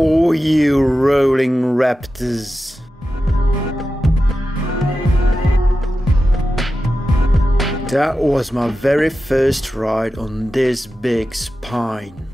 Oh, you rolling raptors. That was my very first ride on this big spine.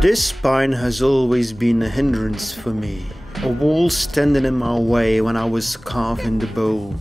This spine has always been a hindrance for me, a wall standing in my way when I was carving the bowl.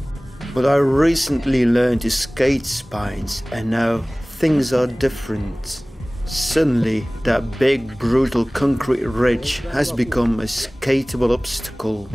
But I recently learned to skate spines and now things are different. Suddenly, that big brutal concrete ridge has become a skateable obstacle.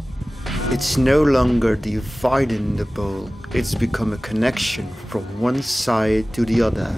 It's no longer dividing the bowl, it's become a connection from one side to the other.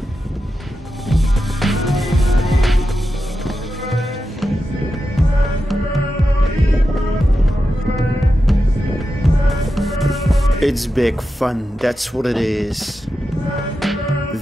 It's big fun, that's what it is.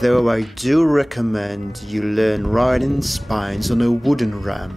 Though I do recommend you learn riding spines on a wooden ramp.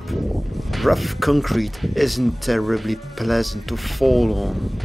Rough concrete isn't terribly pleasant to fall on.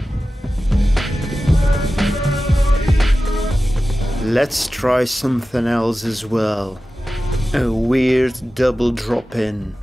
Let's try something else as well. A weird double drop in.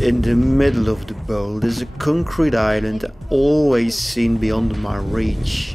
In the middle of the bowl there's a concrete island always seen beyond my reach.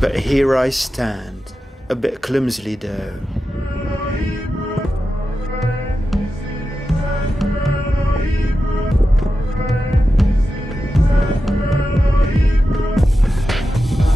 But here I stand, a bit clumsily though.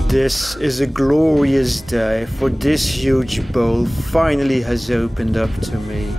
This is a glorious day for this huge bowl finally has opened up to me.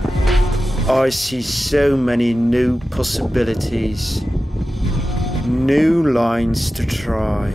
I see so many new possibilities, new lines to try.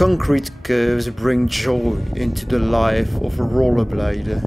Concrete curves bring joy into the life of a rollerblader.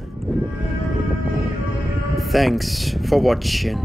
Thanks for watching.